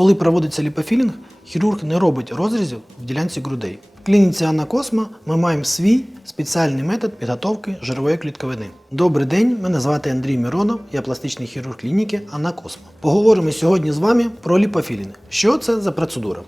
Коли проводиться ліпофілінг, хірург не робить розрізів в ділянці грудей. В клініці Анна Косма ми маємо свій спеціальний метод підготовки жирової клітковини. Добрий день, мене звати Андрій Миронов, я пластичний хірург клініки Анна Косма. Поговоримо сьогодні з вами про ліпофілінг. Що це за процедура?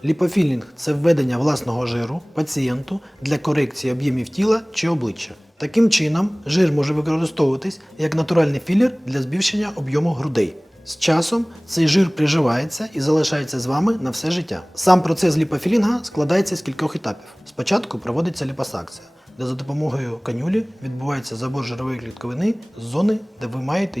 Ліпофілінг це введення власного жиру пацієнту для корекції об'ємів тіла чи обличчя. Таким чином, жир може використовуватись як натуральний філер для збільшення об'єму грудей. З часом цей жир приживається і залишається з вами на все життя. Сам процес ліпофілінга складається з кількох етапів. Спочатку проводиться ліпосакція, де за допомогою канюлі відбувається забор жирової клітковини з зони, де ви маєте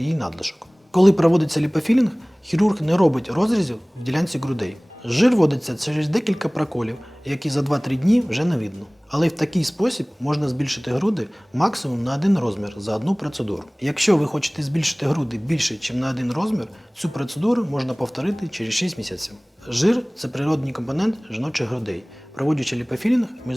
її надлишок. Коли проводиться ліпофілінг, хірург не робить розрізів в ділянці грудей. Жир вводиться через декілька проколів, які за 2-3 дні вже не видно. Але в такий спосіб можна збільшити груди максимум на один розмір за одну процедуру. Якщо ви хочете збільшити груди більше, ніж на один розмір, цю процедуру можна повторити через 6 місяців. Жир це природний компонент жіночих грудей. Проводячи ліпофілінг, ми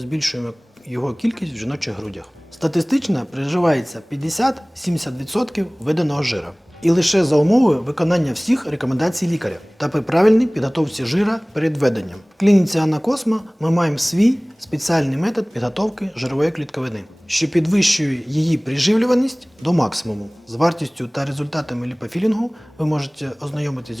збільшуємо його кількість в жіночих грудях. Статистично приживається 50-70% виданого жира. І лише за умовою виконання всіх рекомендацій лікаря та при правильній підготовці жира перед введенням. В клініці Анна Косма ми маємо свій спеціальний метод підготовки жирової клітковини, що підвищує її приживлюваність до максимуму. З вартістю та результатами ліпофілінгу ви можете ознайомитись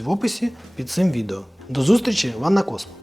в описі під цим відео. До зустрічі в Анна Косма!